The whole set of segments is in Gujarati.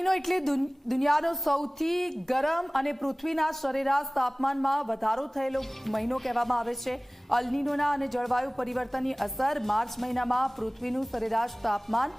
મહિનો એટલે દુન- દુનિયાનો સૌથી ગરમ અને પૃથ્વીના સરેરાશ તાપમાનમાં વધારો થયેલો મહિનો કહેવામાં આવે છે. અલનીનોના અને જળવાયુ પરિવર્તનની અસર માર્ચ મહિનામાં પૃથ્વીનું સરેરાશ તાપમાન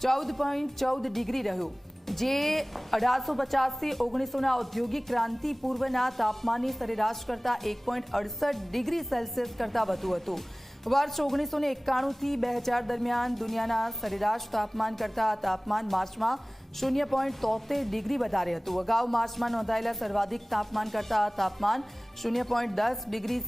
ચૌદ પોઈન્ટ ચૌદ ડિગ્રી રહ્યું. જે અઢારસો પચાસથી ઓગણીસોના ઔદ્યોગિક ક્રાંતિ પૂર્વના તાપમાનની સરેરાશ કરતાં એક પોઈન્ટ અડસઠ ડિગ્રી સેલ્સિયસ કરતાં વધુ હતું. વર્ષ ઓગણીસો ને એકાણુંથી બે હજાર દરમિયાન દુનિયાના સરેરાશ તાપમાન કરતાં તાપમાન માર્ચમાં શૂન્ય પોઈન્ટ તોતેર ડિગ્રી વધારે હતું. અગાઉ માર્ચમાં નોંધાયેલા સર્વાધિક તાપમાન કરતાં તાપમાન શૂન્ય પોઈન્ટ દસ ડિગ્રી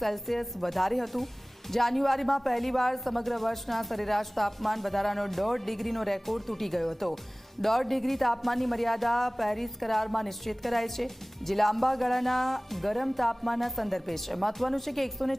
સેલ્સિયસ વધારે હતું. જાન્યુઆરીમાં પહેલીવાર સમગ્ર વર્ષના સરેરાશ તાપમાન વધારાનો દોઢ ડિગ્રીનો રેકોર્ડ તૂટી ગયો હતો. દોઢ ડિગ્રી તાપમાનની મર્યાદા પેરિસ કરારમાં નિશ્ચિત કરાઈ છે. જે લાંબા ગાળાના ગરમ તાપમાનના સંદર્ભે છે. મહત્વનું છે કે એકસો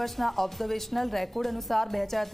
વર્ષના ઓબ્ઝર્વેશનલ રેકોર્ડ અનુસાર બે હજાર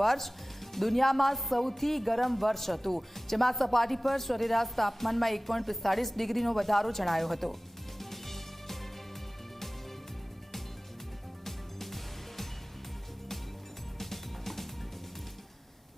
વર્ષ દુનિયામાં સૌથી ગરમ વર્ષ હતું, જેમાં સપાટી પર સરેરાશ તાપમાનમાં એક પોઈન્ટ પિસ્તાળીસ ડિગ્રીનો વધારો જણાયો હતો.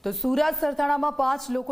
તો સુરત સરથાણામાં પાંચ લોકો